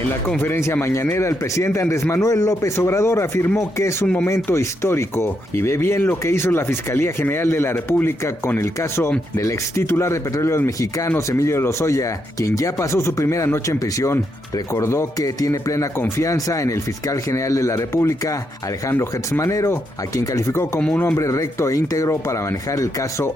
En la conferencia mañanera, el presidente Andrés Manuel López Obrador afirmó que es un momento histórico y ve bien lo que hizo la Fiscalía General de la República con el caso del ex titular de Petróleos Mexicanos, Emilio Lozoya, quien ya pasó su primera noche en prisión. Recordó que tiene plena confianza en el fiscal general de la República, Alejandro Hertzmanero, a quien calificó como un hombre recto e íntegro para manejar el caso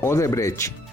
Odebrecht.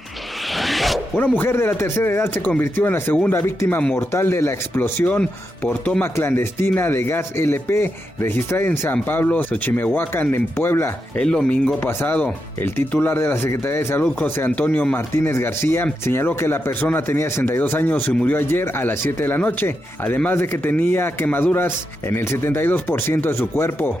Una mujer de la tercera edad se convirtió en la segunda víctima mortal de la explosión por toma clandestina de gas LP registrada en San Pablo, Xochimehuacán, en Puebla, el domingo pasado. El titular de la Secretaría de Salud, José Antonio Martínez García, señaló que la persona tenía 62 años y murió ayer a las 7 de la noche, además de que tenía quemaduras en el 72% de su cuerpo.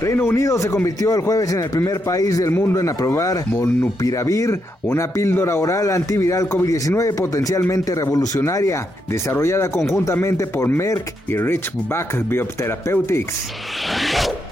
Reino Unido se convirtió el jueves en el primer país del mundo en aprobar Molnupiravir, una píldora oral antiviral COVID-19 potencialmente revolucionaria, desarrollada conjuntamente por Merck y Richback Biotherapeutics.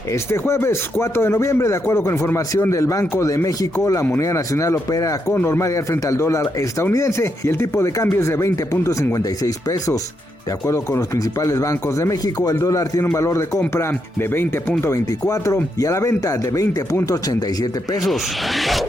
Este jueves 4 de noviembre, de acuerdo con información del Banco de México, la moneda nacional opera con normalidad frente al dólar estadounidense y el tipo de cambio es de 20.56 pesos. De acuerdo con los principales bancos de México, el dólar tiene un valor de compra de 20.24 y a la venta de 20.87 pesos.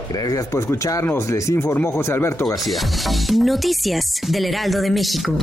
Gracias por escucharnos, les informó José Alberto García. Noticias del Heraldo de México.